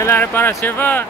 Έλα ρε Παρασκευά.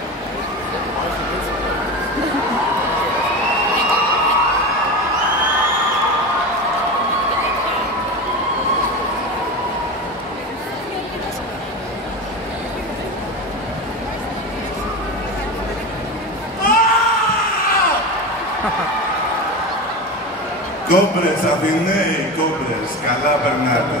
Κόμπρες, Αθηναίοι, κόμπρες, καλά περνάτε.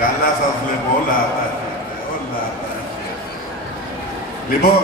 Καλά σας βλέπω, όλα τα έχετε, όλα τα έχετε. Λοιπόν,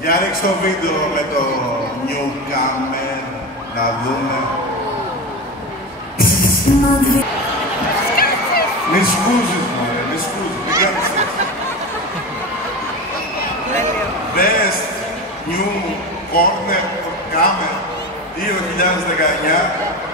για ρίξ το βίντεο με το newcomer, να δούμε. Μη σκούζεις, μωρέ, μη σκούζεις, μην κάνεις έτσι. Best New Corner Camer 2019.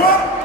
What?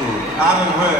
Δικό σου. Άρβε.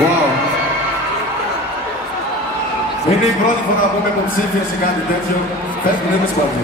Wow. Είναι η πρώτη φορά που είμαι υποψήφιος σε κάτι τέτοιο. Πες μου, δεν με σπάζει.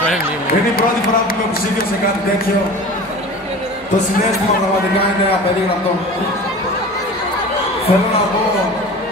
Φεύγει μου. Είναι η πρώτη φορά που είμαι υποψήφιος σε κάτι τέτοιο. Το συνέστημα πραγματικά είναι απερίγραπτο. Θέλω να πω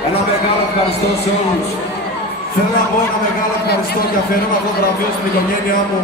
ένα μεγάλο ευχαριστώ σε όλους. Θέλω να πω ένα μεγάλο ευχαριστώ και αφιερώνω αυτό το βραβείο στην οικογένειά μου,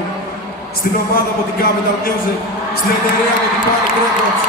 στην ομάδα μου την Capital Music, στην εταιρεία μου την Panic Records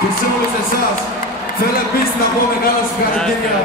και σε όλους εσάς. Θέλω επίσης να πω μεγάλα συγχαρητήρια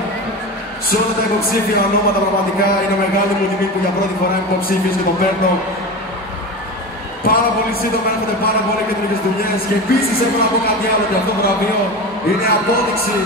σε όλα τα υποψήφια ονόματα πραγματικά. Είναι μεγάλη μου τιμή που για πρώτη φορά είμαι υποψήφιος και το παίρνω. Πάρα πολύ σύντομα έρχονται πάρα πολύ καινούργιες δουλειές και επίσης έχω να πω κάτι άλλο και αυτό το βραβείο είναι απόδειξη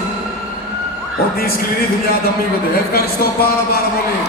ότι η σκληρή δουλειά ανταμείβεται. Ευχαριστώ πάρα πάρα πολύ.